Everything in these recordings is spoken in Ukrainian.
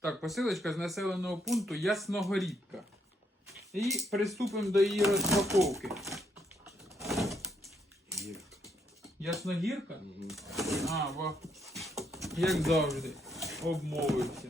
Так, посилочка з населеного пункту Ясногорідка. І приступимо до її розпаковки. Ясногірка? Угу. А, ва. Як завжди. Обмовився.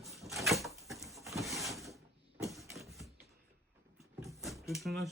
Тут у нас.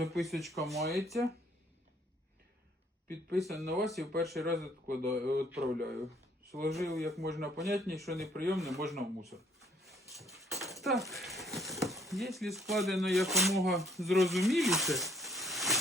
Записочка мається. Підписано на вас і в перший раз відправляю. Сложив як можна понятніше, що неприйомне, можна в мусор. Так, якщо складено якомога зрозуміліше,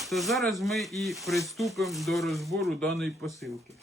то зараз ми і приступимо до розбору даної посилки.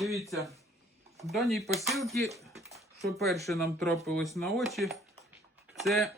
Дивіться, в даній посилці, що перше нам трапилось на очі, це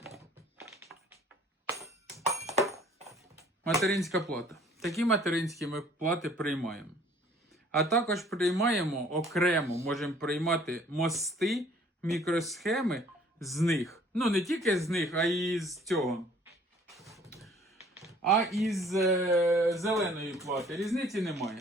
материнська плата. Такі материнські ми плати приймаємо. А також приймаємо окремо, можемо приймати мости, мікросхеми з них. Ну, не тільки з них, а і з цього. А із е, зеленої плати. Різниці немає.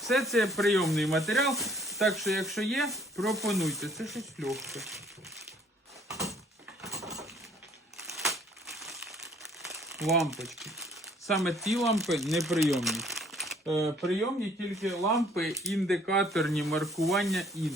Все це прийомний матеріал. Так що, якщо є, пропонуйте. Це щось легке. Лампочки. Саме ті лампи неприйомні. Е, прийомні тільки лампи індикаторні маркування IN.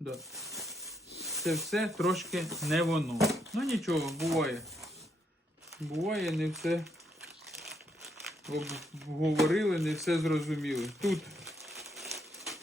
Да. Це все трошки не воно. Ну нічого, буває. Буває, не все обговорили, не все зрозуміли. Тут,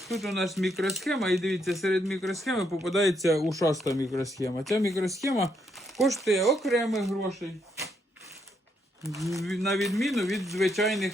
тут у нас мікросхема, і дивіться, серед мікросхеми попадається ушаста мікросхема. Ця мікросхема коштує окремих грошей. На відміну від звичайних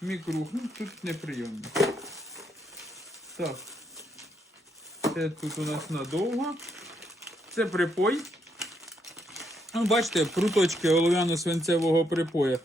мікрух. Ну, тут неприємно. Так. Це тут у нас надовго. Це припой. Ну, бачите, пруточки олов'яно-свинцевого припоя.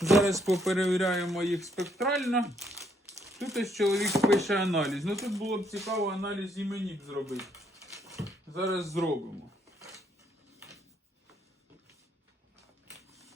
Зараз поперевіряємо їх спектрально. Тут ось чоловік пише аналіз. Ну тут було б цікаво аналіз і зробити. Зараз зробимо.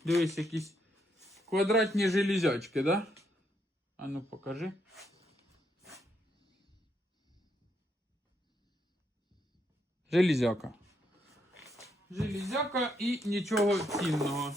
Дивись, якісь квадратні железячки, да? А ну покажи. Железяка. Железяка і нічого цінного.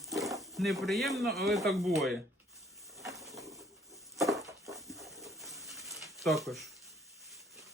Неприємно, але так буває. Також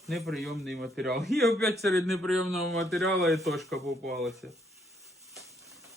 неприйомний матеріал. І опять серед неприйомного матеріалу і точка попалася.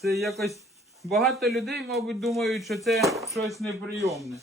Це якось багато людей, мабуть, думають, що це щось неприйомне.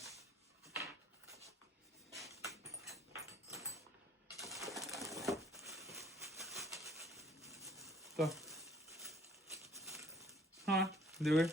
Диви.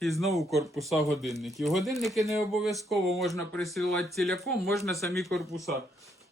І знову корпуса годинників. Годинники не обов'язково можна присилати ціляком, можна самі корпуса.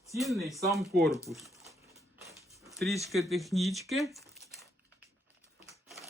Цінний сам корпус. Трішки технічки.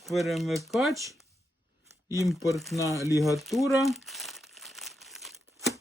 Перемикач. Імпортна лігатура.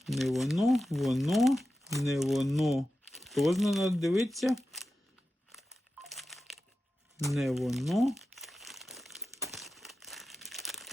Не воно, воно, не воно. Хто знає, дивиться? Не воно.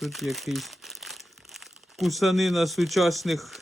Тут якийсь кусанина сучасних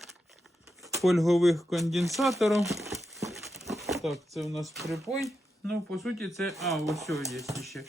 фольгових конденсаторів. Так, це у нас припой. Ну, по суті, це. А, ось є ще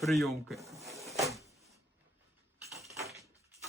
прийомки.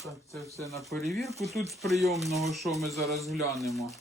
Так, це все на перевірку. Тут з прийомного, що ми зараз глянемо.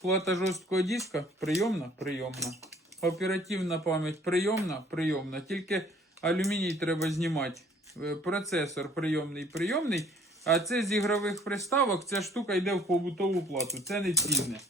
Плата жорсткого диска прийомна? Прийомна. Оперативна пам'ять прийомна? Прийомна. Тільки алюміній треба знімати. Е, Процесор прийомний, прийомний. А це з ігрових приставок, ця штука йде в побутову плату. Це не цінне.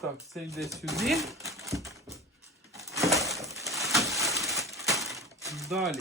Так, це йде сюди. Далі.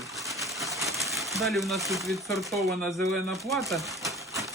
Далі у нас тут відсортована зелена плата.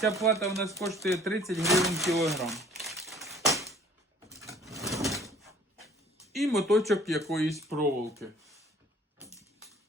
Ця плата у нас коштує 30 гривень кілограм. І моточок якоїсь проволоки.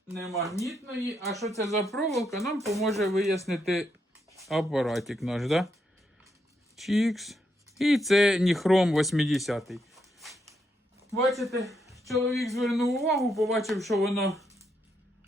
Не магнітної. А що це за проволока, нам поможе вияснити апаратик наш, да? Чікс. І це ніхром 80-й. Бачите, чоловік звернув увагу, побачив, що воно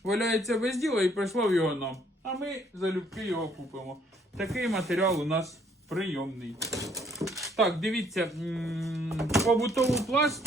валяється без діла і прислав його нам. А ми залюбки його купимо. Такий матеріал у нас прийомний. Так, дивіться, побутову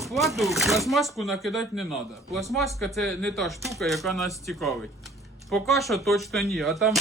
плату, пластмаску накидати не треба. Пластмаска це не та штука, яка нас цікавить. Поки що точно ні. А там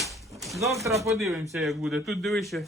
завтра подивимося, як буде. Тут дивіться,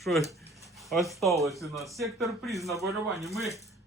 що осталось у нас. Сектор приз на барабані. Ми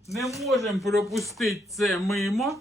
не можемо пропустити це мимо.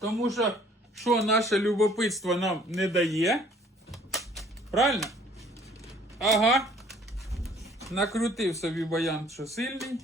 Тому що, що наше любопитство нам не дає. Правильно? Ага. Накрутив собі баян, що сильний.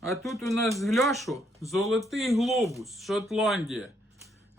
А тут у нас з гляшу золотий глобус, Шотландія.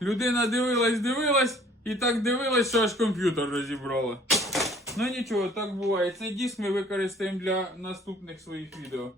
Людина дивилась, дивилась і так дивилась, що аж комп'ютер розібрала. Ну нічого, так буває. Цей диск ми використаємо для наступних своїх відео.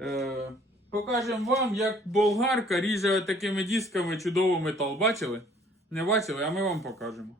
Е, покажемо вам, як болгарка ріже такими дисками чудово метал. Бачили? Не бачили, а ми вам покажемо.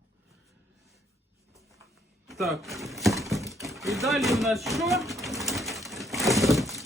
Так. І далі у нас що?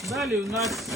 Далі у нас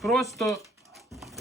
просто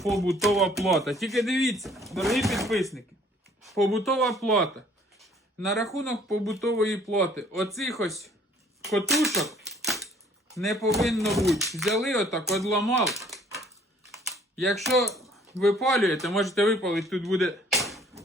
побутова плата. Тільки дивіться, дорогі підписники. Побутова плата. На рахунок побутової плати. Оцих ось котушок не повинно бути. Взяли отак, одламали. Якщо випалюєте, можете випалити, тут буде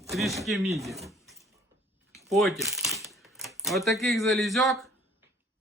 трішки міді. Потім. Отаких залізяк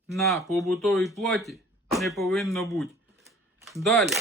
на побутовій платі не повинно бути. Далі.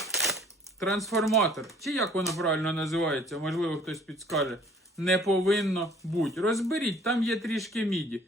Трансформатор. Чи як воно правильно називається? Можливо, хтось підскаже. Не повинно бути. Розберіть, там є трішки міді.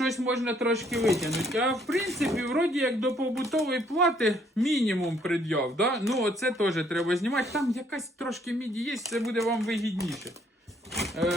Щось можна трошки витягнути. А в принципі, вроді як до побутової плати мінімум пред'яв. Да? Ну, оце теж треба знімати. Там якась трошки міді є, це буде вам вигідніше. Е,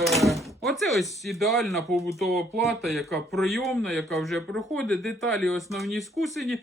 оце ось ідеальна побутова плата, яка прийомна, яка вже проходить. Деталі основні скусені.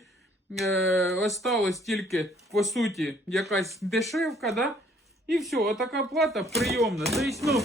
Е, осталось тільки, по суті, якась дешевка, да? І все, отака плата прийомна. Тобто, ну,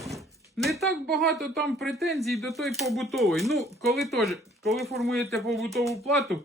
не так багато там претензій до той побутової. Ну, коли теж, коли формуєте побутову плату,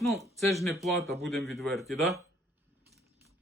ну, це ж не плата, будемо відверті, да?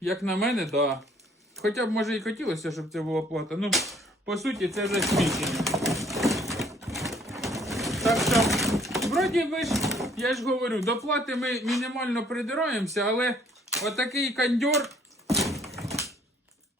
Як на мене, да. Хоча б може і хотілося, щоб це була плата. Ну, по суті, це вже свідчення. Так що, вроді би ж, я ж говорю, до плати ми мінімально придираємося, але отакий кандьор.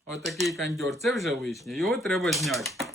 Отакий кандьор, це вже лишнє. Його треба зняти.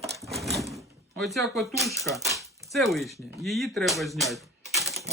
Оця котушка, це лишнє. Її треба зняти.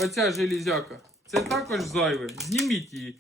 Оця железяка. Це також зайве. Зніміть її.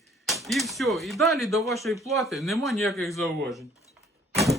І все. І далі до вашої плати нема ніяких зауважень.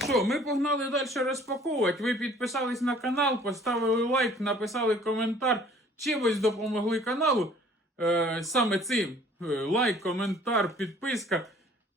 Що, ми погнали далі розпаковувати. Ви підписались на канал, поставили лайк, написали коментар, чимось допомогли каналу. Е, саме цим е, лайк, коментар, підписка.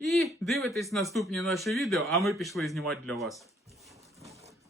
І дивитесь наступні наші відео, а ми пішли знімати для вас.